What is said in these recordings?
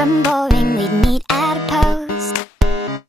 from boring, we'd meet at a post.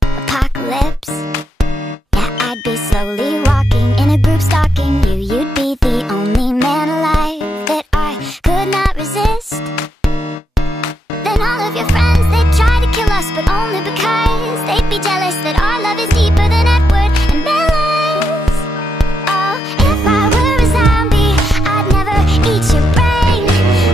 Apocalypse. Yeah, I'd be slowly walking in a group stalking you. You'd be the only man alive that I could not resist. Then all of your friends, they'd try to kill us, but only because they'd be jealous that our love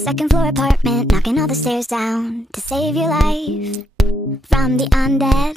second floor apartment, knocking all the stairs down to save your life from the undead.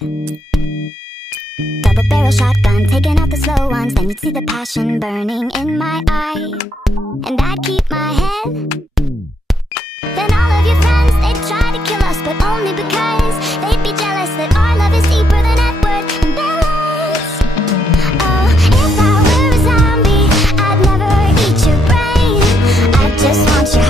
Double barrel shotgun, taking out the slow ones. Then you'd see the passion burning in my eye.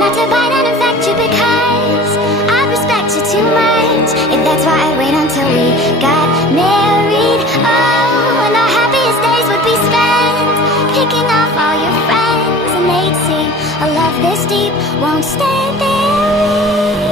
Not to bite and infect you because I respect you too much. If that's why I'd wait until we got married. Oh, and our happiest days would be spent picking off all your friends, and they'd see a love this deep won't stay buried.